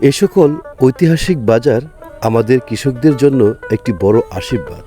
এ সকল ঐতিহাসিক বাজার আমাদের কৃষকদের জন্য একটি বড় আশীর্বাদ।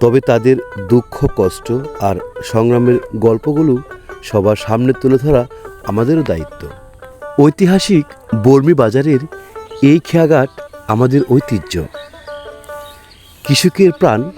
তবে তাদের দুঃখ, কষ্ট আর সংগ্রামের গল্পগুলো সবার সামনে তুলে ধরা আমাদেরও দায়িত্ব। ঐতিহাসিক বর্মি বাজারের এই খেয়াঘাট আমাদের ঐতিহ্য। কৃষকের প্রাণ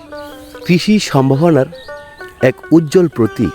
কৃষি সম্ভাবনার এক উজ্জ্বল প্রতীক।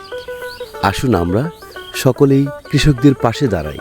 আসুন আমরা সকলেই কৃষকদের পাশে দাঁড়াই।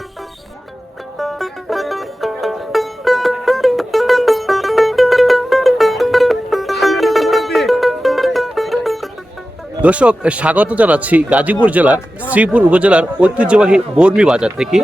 দর্শক, স্বাগত জানাচ্ছি গাজীপুর জেলার শ্রীপুর উপজেলার ঐতিহ্যবাহী বর্মি বাজার থেকে।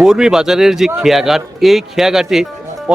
বর্মি বাজারের যে খেয়াঘাট, এই খেয়াঘাটে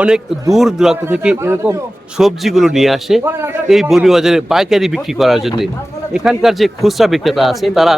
অনেক দূর দূরান্ত থেকে এরকম সবজিগুলো নিয়ে আসে এই বর্মি বাজারে পাইকারি বিক্রি করার জন্য। এখানকার যে খুচরা বিক্রেতা আছে, তারা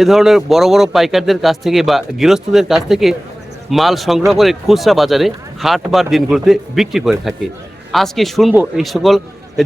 এ ধরনের বড় বড় পাইকারদের কাছ থেকে বা গৃহস্থদের কাছ থেকে মাল সংগ্রহ করে খুচরা বাজারে হাট বার দিনগুলোতে বিক্রি করে থাকে। আজকে শুনব এই সকল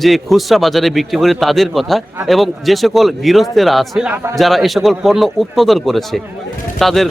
যে খুচরা বাজারে বিক্রি করে তাদের কথা এবং যে সকল গৃহস্থেরা আছে, যারা এ সকল পণ্য উৎপাদন করেছে, তাদের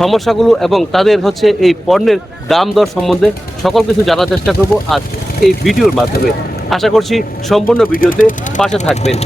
সমস্যাগুলো এবং তাদের হচ্ছে এই পণ্যের দাম দর সম্বন্ধে সকল কিছু জানার চেষ্টা করব আজ এই ভিডিওর মাধ্যমে। আশা করছি সম্পূর্ণ ভিডিওতে পাশে থাকবেন।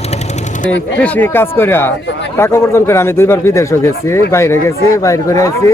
কৃষি কাজ করে টাকা উপার্জন করে আমি দুইবার বিদেশও গেছি, বাইরে গেছি, বাইরে করে আইছি।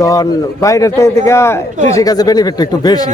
তখন বাইরের থেকে কৃষি কাজে বেনিফিট একটু বেশি।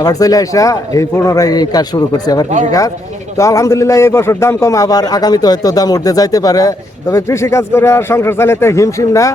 আবার চলে আসা এই পুনরায় এই কাজ শুরু করছে আবার কৃষি কাজ। তো আলহামদুলিল্লাহ এই বছর দাম কম, আবার আগামীতে হয়তো দাম উঠতে যাইতে পারে। তবে কৃষি কাজ করে আর সংসার চালাতে হিমশিম না।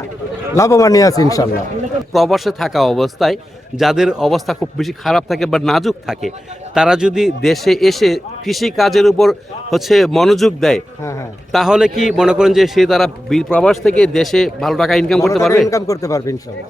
লাভবান নিয়ে আছি ইনশাল্লাহ প্রবাসে থাকা অবস্থায় যাদের অবস্থা খুব বেশি খারাপ থাকে বা নাজুক থাকে তারা যদি দেশে এসে কৃষি কাজের উপর হচ্ছে মনোযোগ দেয় হ্যাঁ হ্যাঁ। তাহলে কি মনে করেন যে সে তারা প্রবাস থেকে দেশে ভালো টাকা ইনকাম করতে পারবে? ইনকাম করতে পারবে ইনশাল্লাহ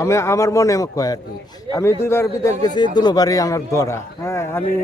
আমি আমার মনে কয় আর কি আমি দুইবার বিদেশ গেছি দুবারই আমার ধরা। হ্যাঁ আমি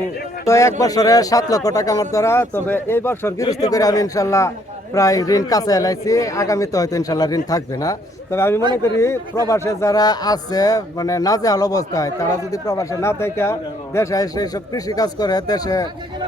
তো এক বছরে সাত লক্ষ টাকা আমার ধরা তবে এই বছর গৃহস্থী করে আমি ইনশাল্লাহ প্রায় ঋণ কাছে এলাইছি। আগামীতে হয়তো ইনশাল্লাহ ঋণ থাকবে না। তবে আমি মনে করি প্রবাসে যারা আছে মানে না নাজেহাল অবস্থায় তারা যদি প্রবাসে না থেকে দেশে এসে সব কৃষি কাজ করে দেশে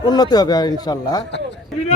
উন্নতি হবে ইনশাল্লাহ।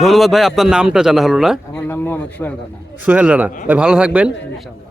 ধন্যবাদ ভাই আপনার নামটা জানা হলো না? আমার নাম মোহাম্মদ সোহেল রানা। সোহেল রানা। ভাই ভালো থাকবেন। ইনশাল্লাহ।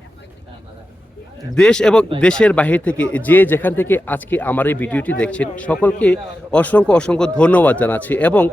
দেশ এবং দেশের বাহির থেকে যে যেখান থেকে আজকে আমার এই ভিডিওটি দেখছেন সকলকে অসংখ্য অসংখ্য ধন্যবাদ জানাচ্ছি। এবং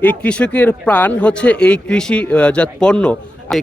এই কৃষকের প্রাণ হচ্ছে এই কৃষি আহ, জাত পণ্য।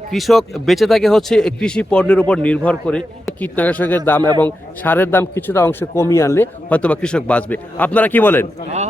কৃষক বেঁচে থাকে হচ্ছে কৃষি পণ্যের উপর নির্ভর করে কীটনাশকের দাম এবং সারের দাম কিছুটা অংশে কমিয়ে আনলে হয়তো বা কৃষক বাঁচবে। আপনারা কি বলেন?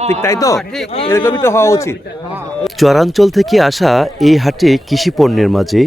ঠিক তাই তো? এরকমই তো হওয়া উচিত। চরাঞ্চল থেকে আসা এই হাটে কৃষি পণ্যের মাঝে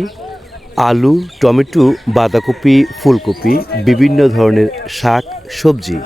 আলু, টমেটো, বাঁধাকপি, ফুলকপি, বিভিন্ন ধরনের শাক, সবজি।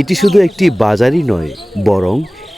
এটি শুধু একটি বাজারই নয়, বরং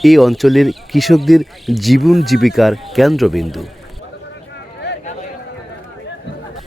এই অঞ্চলের কৃষকদের জীবন জীবিকার কেন্দ্রবিন্দু।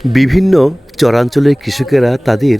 বিভিন্ন চরাঞ্চলের কৃষকেরা তাদের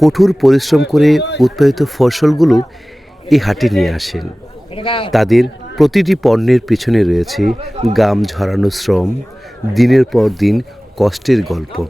কঠোর পরিশ্রম করে উৎপাদিত ফসলগুলো এই হাটে নিয়ে আসেন। তাদের প্রতিটি পণ্যের পিছনে রয়েছে গাম ঝরানো শ্রম, দিনের পর দিন কষ্টের গল্প।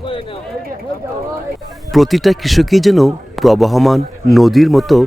প্রতিটা কৃষকই যেন প্রবাহমান নদীর মতো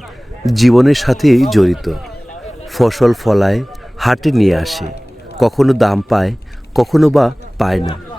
জীবনের সাথেই জড়িত। ফসল ফলায়, হাটে নিয়ে আসে। কখনো দাম পায়, কখনো বা পায় না।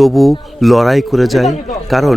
তবু লড়াই করে যায়, কারণ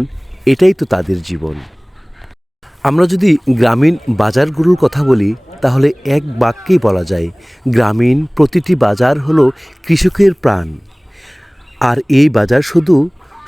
এটাই তো তাদের জীবন। আমরা যদি গ্রামীণ বাজারগুলোর কথা বলি, তাহলে এক বাক্যেই বলা যায়, গ্রামীণ প্রতিটি বাজার হলো কৃষকের প্রাণ। আর এই বাজার শুধু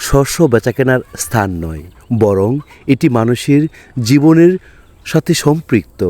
শস্য বেচাকেনার স্থান নয়, বরং এটি মানুষের জীবনের সাথে সম্পৃক্ত।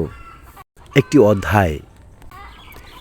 একটি অধ্যায়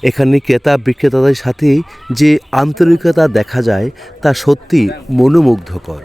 এখানে ক্রেতা বিক্রেতাদের সাথে যে আন্তরিকতা দেখা যায় তা সত্যি মনোমুগ্ধকর।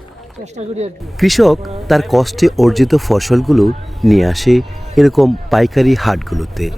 কৃষক তার কষ্টে অর্জিত ফসলগুলো নিয়ে আসে এরকম পাইকারি হাটগুলোতে।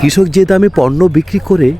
কৃষক যে দামে পণ্য বিক্রি করে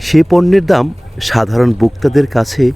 সে পণ্যের দাম সাধারণ ভোক্তাদের কাছে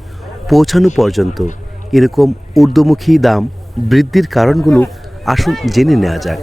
পৌঁছানো পর্যন্ত এরকম ঊর্ধ্বমুখী দাম বৃদ্ধির কারণগুলো আসুন জেনে নেওয়া যাক।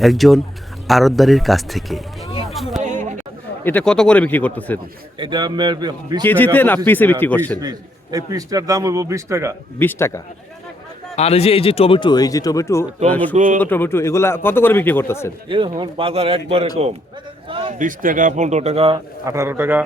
একজন আড়তদারের কাছ থেকে। এটা কত করে বিক্রি করতেছেন? এটা কেজিতে না পিসে বিক্রি করছেন? এই পিসটার দাম হইব বিশ টাকা। বিশ টাকা। আর এই যে এই যে টমেটো এই যে টমেটো টমেটো। টমেটো এগুলা কত করে বিক্রি করতেছেন? এখন বাজার একবারে কম। বিশ টাকা পনেরো টাকা আঠারো টাকা।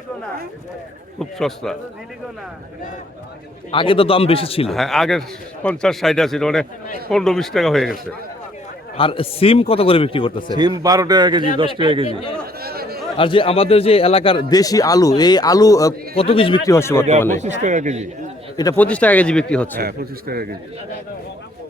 খুব সস্তা। আগে তো দাম বেশি ছিল। হ্যাঁ আগে পঞ্চাশ ষাট আছে মানে পনেরো বিশ টাকা হয়ে গেছে। আর সিম কত করে বিক্রি করতেছে সিম বারো টাকা কেজি দশ টাকা কেজি। আর যে আমাদের যে এলাকার দেশি আলু এই আলু কত কেজি বিক্রি হচ্ছে বর্তমানে? পঁচিশ টাকা কেজি। এটা পঁচিশ টাকা কেজি বিক্রি হচ্ছে। হ্যাঁ পঁচিশ টাকা কেজি।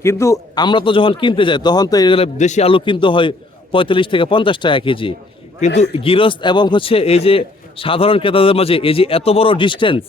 কিন্তু আমরা তো যখন কিনতে যাই তখন তো এগুলো দেশি আলু কিনতে হয় পঁয়তাল্লিশ থেকে পঞ্চাশ টাকা কেজি। কিন্তু গৃহস্থ এবং হচ্ছে এই যে সাধারণ ক্রেতাদের মাঝে এই যে এত বড় ডিস্টেন্স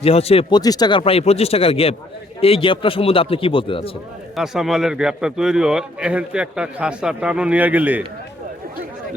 যে হচ্ছে পঁচিশ টাকার প্রায় পঁচিশ টাকার গ্যাপ এই গ্যাপটা সম্বন্ধে আপনি কি বলতে চাচ্ছেন? কাঁচামালের গ্যাপটা তৈরি হয়। এখান থেকে একটা খাসা টানো নিয়ে গেলে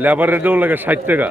লেবারের দেও লাগে ষাট টাকা।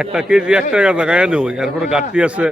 একটা কেজি এক টাকা জায়গায় নেই এরপরে গাড়তি আছে।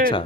আচ্ছা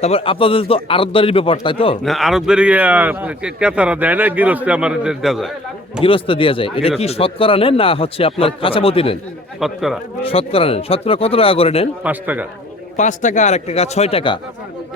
তারপর আপনাদের তো আরতদারির ব্যাপার তাই তো? না আরবদের দেয় না গৃহস্থে আমার দেওয়া যায়। গৃহস্থ দেওয়া যায়। এটা কি শতকরা নেন না হচ্ছে আপনার কাঁচামতি নেন? শতকরা। শতকরা নেন। শতকরা কত টাকা করে নেন? পাঁচ টাকা। পাঁচ টাকা আর এক টাকা ছয় টাকা।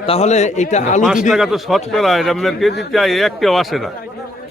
তাহলে এটা আলু টাকা তো শতকরা এটা কেজিতে একটাও আসে না।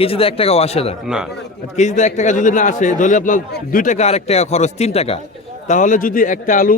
কেজিতে এক টাকাও আসে না। না। কেজিতে এক টাকা যদি না আসে তাহলে আপনার দুই টাকা আর এক টাকা খরচ তিন টাকা। তাহলে যদি একটা আলু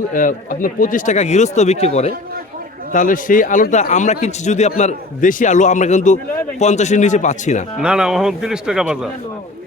আপনার পঁচিশ টাকা গৃহস্থ বিক্রি করে তাহলে সেই আলুটা আমরা কিনছি যদি আপনার দেশি আলু আমরা কিন্তু পঞ্চাশের নিচে পাচ্ছি না। না না এখন তিরিশ টাকা বাজার।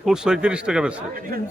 ফুট তিরিশ টাকা বেশি।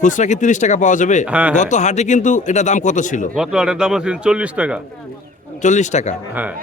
খুচরা কি তিরিশ টাকা পাওয়া যাবে? হ্যাঁ, গত হাটে কিন্তু এটা দাম কত ছিল? গত আটের দাম আছে চল্লিশ টাকা। চল্লিশ টাকা। হ্যাঁ।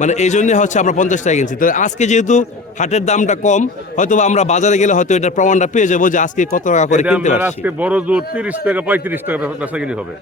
মানে এই জন্য হচ্ছে আমরা পঞ্চাশ টাকা কিনছি। তো আজকে যেহেতু হাটের দামটা কম হয়তো আমরা বাজারে গেলে হয়তো এটার প্রমাণটা পেয়ে যাব যে আজকে কত টাকা করে কিনতে পারছি। আজকে বড় জোর তিরিশ টাকা পঁয়ত্রিশ টাকা বেচা কিনি হবে।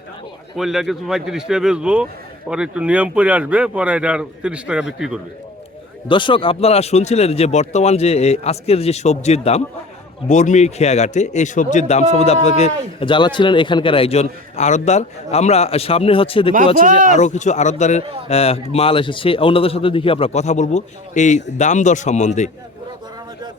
পয়লা কিছু পঁয়ত্রিশ টাকা বেচবো পরে একটু নিয়ম পরে আসবে পরে এটা তিরিশ টাকা বিক্রি করবে। দর্শক আপনারা শুনছিলেন যে বর্তমান যে আজকের যে সবজির দাম বর্মি খেয়াঘাটে এই সবজির দাম সম্বন্ধে আপনাকে জানাচ্ছিলেন এখানকার একজন আড়তদার। আমরা সামনে হচ্ছে দেখতে পাচ্ছি যে আরও কিছু আড়তদারের আহ, মাল এসেছে। ওনাদের সাথে দেখি আমরা কথা বলব এই দাম দর সম্বন্ধে।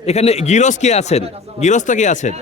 এখানে গিরস কে আছেন? গৃহস্থ কে আছেন।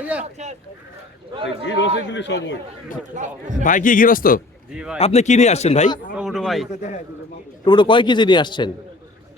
ভাই কি গৃহস্থ আপনি কি নিয়ে আসছেন ভাই? টমেটো ভাই। টমেটো কয় কেজি নিয়ে আসছেন?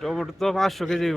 টমেটো তো পাঁচশো কেজি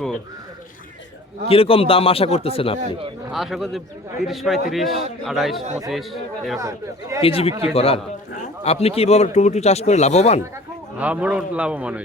কীরকম দাম আশা করতেছেন আপনি? আশা করতে তিরিশ পঁয়ত্রিশ আড়াইশ পঁচিশ এরকম। কেজি বিক্রি করার। আপনি কি এভাবে টমেটো চাষ করে লাভবান? হ্যাঁ মোটামুটি লাভবান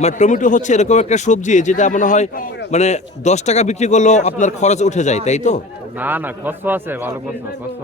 মানে টমেটো হচ্ছে এরকম একটা সবজি যেটা মনে হয় মানে দশ টাকা বিক্রি করলেও আপনার খরচ উঠে যায় তাই তো? না না কষ্ট আছে ভালো কষ্ট কষ্ট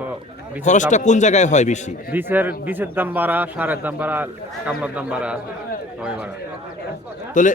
খরচটা কোন জায়গায় হয় বেশি? বীজের বীজের দাম বাড়া সারের দাম বাড়া কামলার দাম বাড়া সবাই বাড়া। তাহলে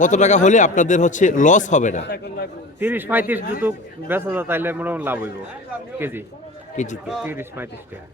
কত টাকা হলে আপনাদের হচ্ছে লস হবে না? তিরিশ পঁয়ত্রিশ জুতো বেচা যায় তাইলে মোটামুটি লাভ হইব কেজি। কেজিতে। তিরিশ পঁয়ত্রিশ টাকা।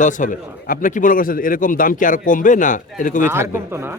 লস হবে। আপনি কি মনে করছেন এরকম দাম কি আর কমবে না এরকমই থাকবে? না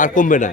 আর কমবে না?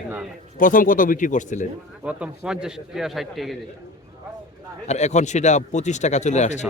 প্রথম কত বিক্রি করছিলেন? প্রথম পঞ্চাশ টাকা ষাট টাকা কেজি। আর এখন সেটা পঁচিশ টাকা চলে আসছে।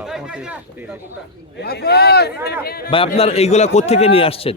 ভাই আপনার এইগুলা কোত্থেকে নিয়ে আসছেন?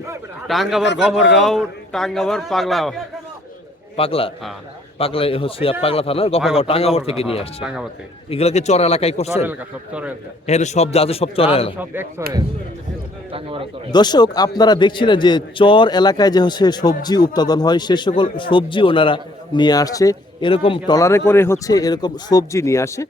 টাঙ্গাবার গফরগাঁও টাঙ্গাবার পাগলা। পাগলা? হ্যাঁ। পাগলা হচ্ছে পাগলা থানার গফাগড় টাঙ্গাবর থেকে নিয়ে আসছে। এগুলাকে চর এলাকায় করছে এখানে সব যাতে সব চর এলাকা। দর্শক আপনারা দেখছিলেন যে চর এলাকায় যে হচ্ছে সবজি উৎপাদন হয় সে সকল সবজি ওনারা নিয়ে আসছে। এরকম টলারে করে হচ্ছে এরকম সবজি নিয়ে আসে।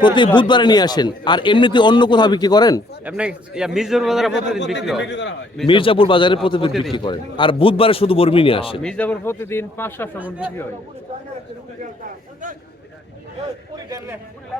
প্রতি বুধবারে নিয়ে আসেন। আর এমনিতে অন্য কোথাও বিক্রি করেন? মির্জাপুর বাজারে প্রতিদিন বিক্রি মির্জাপুর বাজারে প্রতিদিন বিক্রি করেন। আর বুধবারে শুধু বর্মি নিয়ে আসেন। মির্জাপুর প্রতিদিন পাঁচ সাতশো বিক্রি হয়।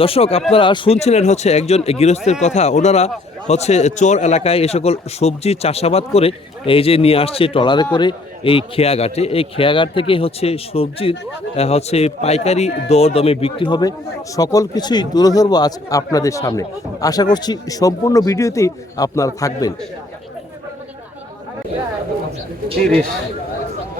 দর্শক, আপনারা শুনছিলেন হচ্ছে একজন গৃহস্থের কথা। ওনারা হচ্ছে চর এলাকায় এই সকল সবজি চাষাবাদ করে এই যে নিয়ে আসছে ট্রলারে করে এই খেয়াঘাটে। এই খেয়াঘাট থেকে হচ্ছে সবজির হচ্ছে পাইকারি দর দমে বিক্রি হবে। সকল কিছুই তুলে ধরবো আজ আপনাদের সামনে। আশা করছি সম্পূর্ণ ভিডিওতেই আপনারা থাকবেন।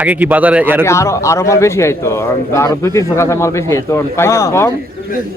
আগে কি বাজারে আরও আরও মাল বেশি হইতো আরও দুই তিনশো কাঁচা মাল বেশি হইতো পাইকার কম।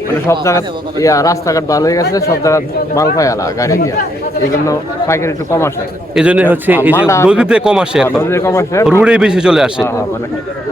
মানে সব জায়গা ইয়া রাস্তাঘাট ভালো হয়ে গেছে সব জায়গা মাল পাই আলা গাড়ি দিয়া। এই জন্য পাইকারি একটু কম আসে। এই জন্য হচ্ছে এই যে নদীতে কম আসে নদীতে কম আসে। রুড়ে বেশি চলে আসে। হ্যাঁ, মানে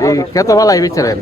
এই খেত বিচারেন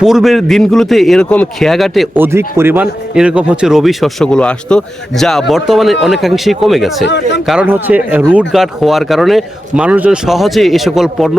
পূর্বের দিনগুলোতে এরকম খেয়াঘাটে অধিক পরিমাণ এরকম হচ্ছে রবি শস্যগুলো আসতো যা বর্তমানে অনেকাংশেই কমে গেছে। কারণ হচ্ছে রুট গার্ড হওয়ার কারণে মানুষজন সহজে এ সকল পণ্য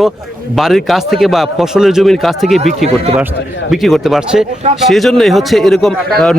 বাড়ির কাছ থেকে বা ফসলের জমির কাছ থেকে বিক্রি করতে পারছে, বিক্রি করতে পারছে। সেই জন্যই হচ্ছে এরকম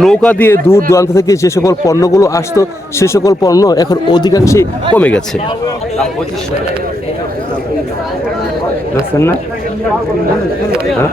নৌকা দিয়ে দূর দূরান্ত থেকে যে সকল পণ্যগুলো আসতো, সে সকল পণ্য এখন অধিকাংশই কমে গেছে। বেসেন না? হ্যাঁ?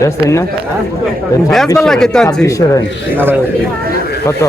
বেসেন না? বেচবার লাগে তো আনছি কত?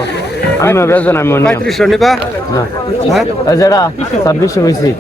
আমি বেসন আমি পঁয়ত্রিশশো নিবা? না। হ্যাঁ? যেটা ছাব্বিশশো বেশি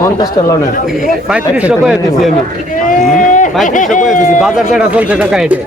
পঞ্চাশটা লোনে পঁয়ত্রিশশো করে দিছি আমি। পঁয়ত্রিশশো করে দিছি। বাজার যেটা চলছে কাকা এটা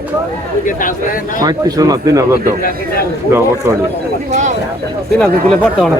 পঁয়ত্রিশশো না তিন হাজার দাও দাও বর্তমানে তিন হাজার দিলে বর্তমানে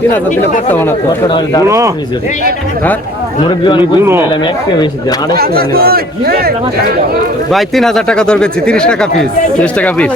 তিন হাজার দিলে পড়তে হবে না তো। গুনো হ্যাঁ? মুরব্বী অনেক গুনো। আমি এক টাকা বেশি দিই আড়াইশো নিলাম ভাই তিন হাজার টাকা দর বেচছি তিরিশ টাকা পিস তিরিশ টাকা পিস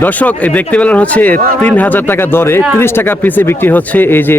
দর্শক এই দেখতে পেলেন হচ্ছে তিন হাজার টাকা দরে তিরিশ টাকা পিসে বিক্রি হচ্ছে এই যে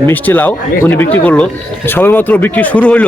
মিষ্টি লাউ উনি বিক্রি করল। সবেমাত্র বিক্রি শুরু হইল?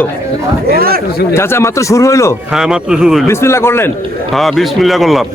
চাচা মাত্র শুরু হইল? হ্যাঁ মাত্র শুরু হইল। বিসমিল্লাহ করলেন? হ্যাঁ বিশ মিল্লা করলাম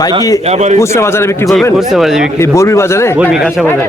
বাইকি এবারে- খুচরা বাজারে বিক্রি করবেন? খুচরা বাজারে বিক্রি বর্মি বাজারে? বলবি কাঁচা বাজার।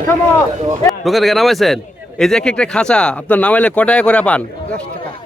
দোকান থেকে নামাইছেন? এই যে এক একটা খাঁচা আপনার নামাইলে কটায় করে পান? বিক্রি হয়েছে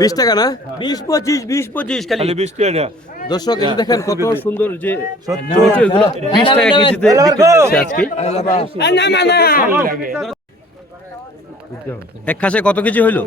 বিশ টাকা না? বিশ পঁচিশ বিশ পঁচিশ খালি। বিশ টাকা। দর্শক এই দেখেন কত সুন্দর যে বিশ টাকা কেজিতে আজকে। এক খাসে কত কেজি হইল?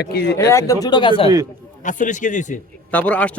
এক কেজি একদম ছোট কাঁচা আটচল্লিশ কেজি দিছে তারপর আসছে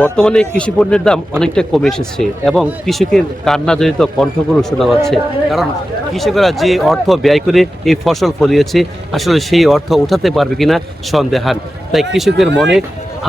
বর্তমানে কৃষি পণ্যের দাম অনেকটা কমে এসেছে এবং কৃষকের কান্নাজনিত কণ্ঠগুলো শোনা যাচ্ছে। কারণ কৃষকেরা যে অর্থ ব্যয় করে এই ফসল ফলিয়েছে আসলে সেই অর্থ উঠাতে পারবে কিনা সন্দেহান তাই কৃষকের মনে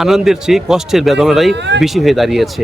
আনন্দের চেয়ে কষ্টের বেদনাটাই বেশি হয়ে দাঁড়িয়েছে।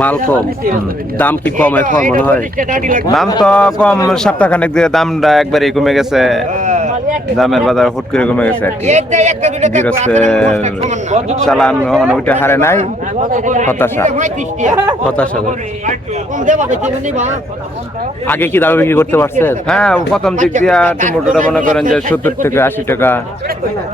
মাল কম, দাম কি কম এখন মনে হয়? দাম তো কম সপ্তাহখানেক দিয়ে দামটা একবারই কমে গেছে। দামের বাজার হুট করে কমে গেছে আর কি। গৃহস্থের চালান ওখানে ওইটা হারে নাই হতাশা। হতাশা আগে কি দামে বিক্রি করতে পারছেন হ্যাঁ প্রথম দিক দিয়া টমেটোটা মনে করেন যে সত্তর থেকে আশি টাকা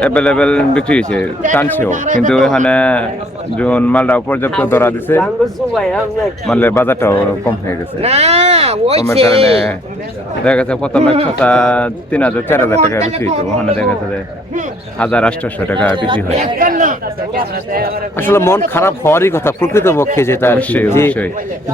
অ্যাভেলেবেল বিক্রি হয়েছে টানছেও। কিন্তু এখানে যখন মালটা পর্যাপ্ত ধরা দিছে মানে বাজারটাও কম হয়ে গেছে। কমের কারণে দেখা গেছে প্রথম এক খাতা তিন হাজার চার হাজার টাকা বিক্রি হতো ওখানে দেখা হাজার আটশোশো টাকা বিক্রি হয়। আসলে মন খারাপ হওয়ারই কথা প্রকৃতপক্ষে যেটা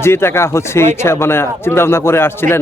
যে টাকা হচ্ছে ইচ্ছা মানে চিন্তা ভাবনা করে আসছিলেন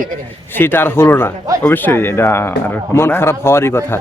সেটা আর হলো না। অবশ্যই এটা মন খারাপ হওয়ারই কথা।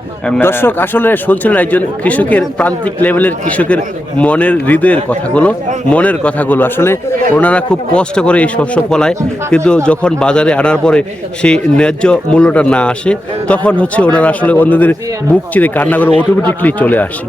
দর্শক আসলে শুনছিলেন একজন কৃষকের প্রান্তিক লেভেলের কৃষকের মনের হৃদয়ের কথাগুলো মনের কথাগুলো। আসলে ওনারা খুব কষ্ট করে এই শস্য ফলায় কিন্তু যখন বাজারে আনার পরে সেই ন্যায্য মূল্যটা না আসে তখন হচ্ছে ওনারা আসলে অন্যদের বুক চিরে কান্না করে অটোমেটিকলি চলে আসে।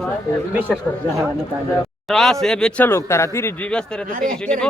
আছে বেচা লোক তারা তিরিশ দুই ব্যস্ত তিরিশ নিব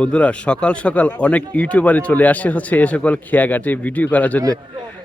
বন্ধুরা সকাল সকাল অনেক ইউটিউবারই চলে আসে হচ্ছে এ সকল খেয়াঘাটে ভিডিও করার জন্য।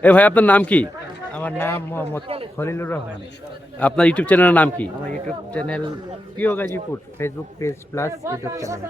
এ ভাই আপনার নাম কি? আমার নাম মোহাম্মদ খলিলুর রহমান। আপনার ইউটিউব চ্যানেলের নাম কি? আমার ইউটিউব চ্যানেল প্রিয় Gazipur Facebook page plus YouTube channel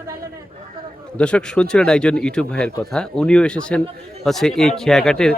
দর্শক শুনছিলেন একজন ইউটিউব ভাইয়ের কথা। উনিও এসেছেন হচ্ছে এই খেয়াঘাটের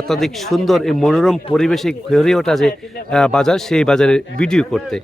অত্যাধিক সুন্দর এই মনোরম পরিবেশে ঘুরে ওঠা যে বাজার সেই বাজারে ভিডিও করতে।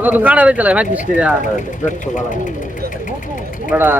কত কানা বেচলে ভাই দিস বড়া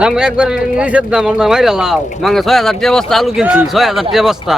দাম একবার নিষেধ দাম আমরা মাইরা লাও। ছয় হাজার টাকা বস্তা আলু কিনছি ছয় হাজার টাকা বস্তা।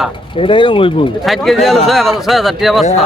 ষাট কেজি আলু ছয় হাজার ছয় হাজার টাকা বস্তা?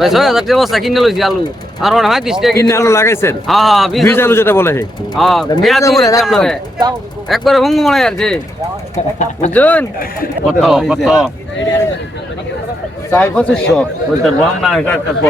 ভাই, ছয় হাজার টাকা বস্তা কিনে লইছি আলু। আর মনে হয় তিরিশ টাকা কিনে কিনে আলু লাগাইছেন? হ্যাঁ হ্যাঁ বীজ আলু। যেটা বলে হ্যাঁ করে দিই আপনাকে একবারে হুঙ্গু মনে আছে বুঝছেন? কত কত? চাই পঁচিশশো। বলতে বল না কত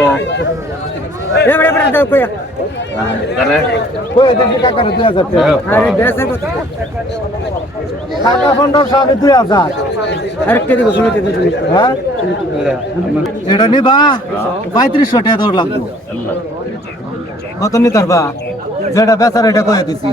শুনে হ্যাঁ? এটা নিবা? পঁয়ত্রিশশো টাকা তোর লাগবে কত নি তারবা যেটা বেচার এটা কয়ে দিছি।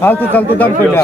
ফালতু ফালতু দাম কইলা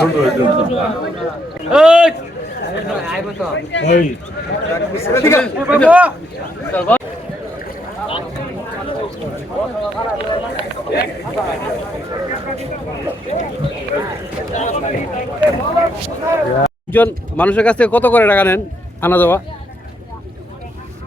একজন মানুষের কাছ থেকে কত করে টাকা নেন? আনা যাওয়া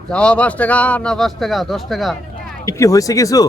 যাওয়া পাঁচ টাকা না পাঁচ টাকা, দশ টাকা। বিক্রি হয়েছে কিছু?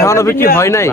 এখনও বিক্রি হয় নাই?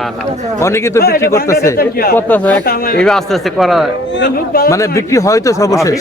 অনেকে তো বিক্রি করতেছে। করতেছে এবার আস্তে আস্তে করা মানে বিক্রি হয় তো সর্বশেষ।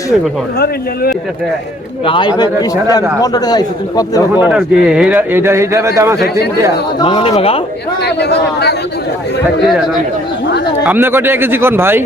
আপনি কত টাকা কেজি কোন ভাই?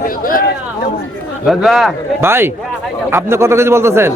ভাই আপনি কত কেজি বলতেছেন?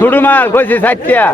ছোট মাল কইছি ষাটটা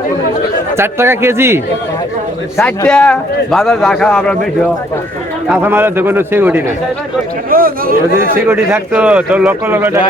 চার টাকা কেজি? ষাটটা বাজার রাখা আমরা বেশি কাঁচা মালের তো কোনো সিকিউরিটি নেই। যদি সিকিউরিটি থাকতো তো লক্ষ লক্ষ টাকা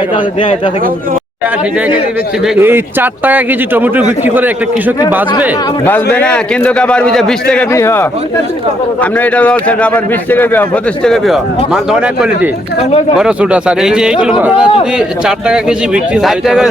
এই চার টাকা কেজি টমেটো বিক্রি করে একটা কৃষক কি বাঁচবে? বাঁচবে না কিন্তু আবার বুঝে বিশ টাকা বিহ। আপনি এটা বলছেন আবার বিশ টাকা বিহ পঁচিশ টাকা বিহ। মাল তো অনেক কোয়ালিটি বড় ছোট স্যার এই যে এইগুলো যদি চার টাকা কেজি বিক্রি ষাট টাকা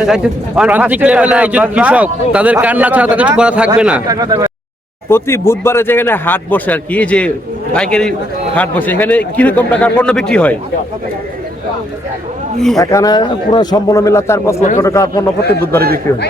প্রান্তিক লেভেলে একজন কৃষক তাদের কান্না ছাড়া তাদের কিছু করা থাকবে না। প্রতি বুধবারে যেখানে হাট বসে আর কি এই যে পাইকারি হাট বসে এখানে কীরকম টাকার পণ্য বিক্রি হয়? এখানে পুরো সম্পূর্ণ মিলা চার পাঁচ লক্ষ টাকার পণ্য প্রতি বুধবারে বিক্রি হয়।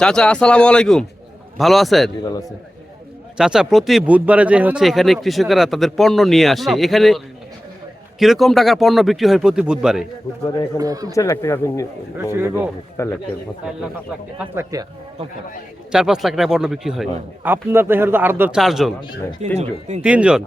চাচা আসসালামু আলাইকুম। ভালো আছেন? চাচা প্রতি বুধবারে যে হচ্ছে এখানে কৃষকেরা তাদের পণ্য নিয়ে আসে এখানে কীরকম টাকার পণ্য বিক্রি হয় প্রতি বুধবারে? বুধবারে এখানে তিন চার লাখ টাকা চার লাখ টাকা। চার পাঁচ লাখ টাকা পণ্য বিক্রি হয়। আপনার তো এখানে তো ধর চারজন তিনজন। তিনজন।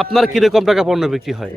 আপনার কীরকম টাকা পণ্য বিক্রি হয়?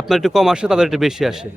আপনার একটু কম আসে তাদের একটু বেশি আসে।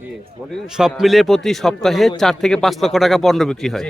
সব মিলিয়ে প্রতি সপ্তাহে চার থেকে পাঁচ লক্ষ টাকা পণ্য বিক্রি হয়।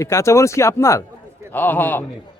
এই কাঁচামরিচ কি আপনার?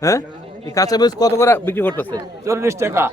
হ্যাঁ এই কাঁচামরিচ কত করে বিক্রি করতেছে? চল্লিশ টাকা।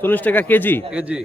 চল্লিশ টাকা কেজি? কেজি।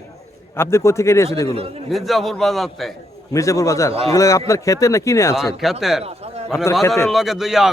আপনি কোথা থেকে নিয়েছেন এগুলো? মির্জাপুর বাজারতে মির্জাপুর বাজার? এগুলো আপনার খেতে না কিনে আছেন? ক্ষেতের। মানে? বাজারের লগে দুইয়া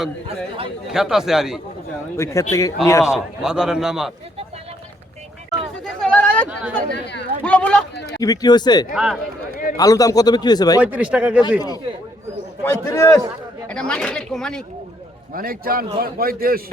ক্ষেত আছে আরই ওই ক্ষেত থেকে নিয়ে আসছেন? বাজারের নামাজ কি বিক্রি হয়েছে? আলুর দাম কত বিক্রি হয়েছে ভাই? পঁয়ত্রিশ টাকা কেজি। পঁয়ত্রিশ।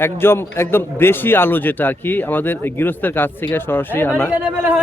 একদম একদম দেশি আলু যেটা আর কি, আমাদের গৃহস্থের কাছ থেকে সরাসরি আনা।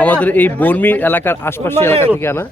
আমাদের এই বর্মি এলাকার আশপাশে এলাকা থেকে আনা।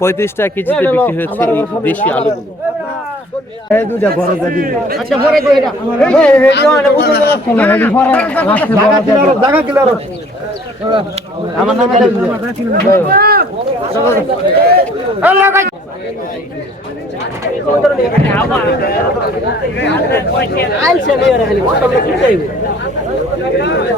পঁয়ত্রিশ টাকা কেজিতে বিক্রি হয়েছে এই দেশি আলুগুলো।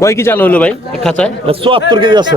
কয় কি চাল হলো ভাই? খাঁচায়? চুয়াত্তর কেজি আছে।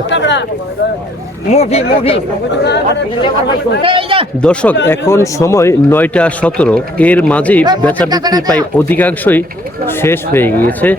দর্শক এখন সময় নয়টা সতেরো। এর মাঝেই বেচা বিক্রি প্রায় অধিকাংশই শেষ হয়ে গিয়েছে।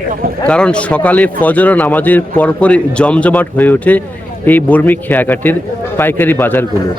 কারণ সকালে ফজর নামাজের পরপরই জমজমাট হয়ে ওঠে এই বর্মি খেয়াঘাটের পাইকারি বাজারগুলো।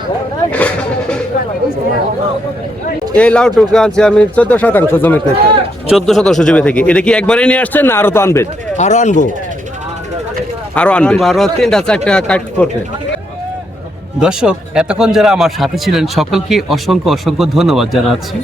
এই লাউটুকু আনছি আমি চোদ্দ শতাংশ জমি থেকে চোদ্দ শতাংশ জমি থেকে। এটা কি একবারে নিয়ে আসছেন না আরও তো আনবেন? আরও আনব। আরও আনবেন আরও তিনটা চারটা কাট করবে দর্শক এতক্ষণ যারা আমার সাথে ছিলেন সকলকে অসংখ্য অসংখ্য ধন্যবাদ জানাচ্ছি।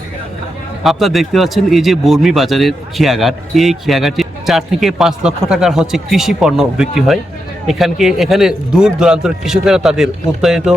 আপনারা দেখতে পাচ্ছেন এই যে বর্মি বাজারের খেয়াঘাট। এই খেয়াঘাটে চার থেকে পাঁচ লক্ষ টাকার হচ্ছে কৃষি পণ্য বিক্রি হয়। এখানকে এখানে দূর দূরান্তের কৃষকেরা তাদের উৎপাদিত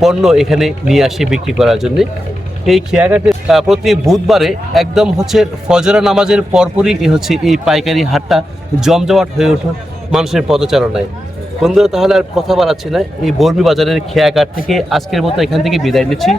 পণ্য এখানে নিয়ে আসে বিক্রি করার জন্য। এই খেয়াঘাটে প্রতি বুধবারে একদম হচ্ছে ফজরা নামাজের পরপরই হচ্ছে এই পাইকারি হাটটা জমজমাট হয়ে ওঠে। মানুষের পদচারণায় বন্ধুরা, তাহলে আর কথা বাড়াচ্ছি না। এই বর্মি বাজারের খেয়াঘাট থেকে আজকের মতো এখান থেকে বিদায় নিচ্ছি।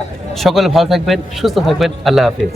সকলে ভালো থাকবেন, সুস্থ থাকবেন। আল্লাহ হাফিজ।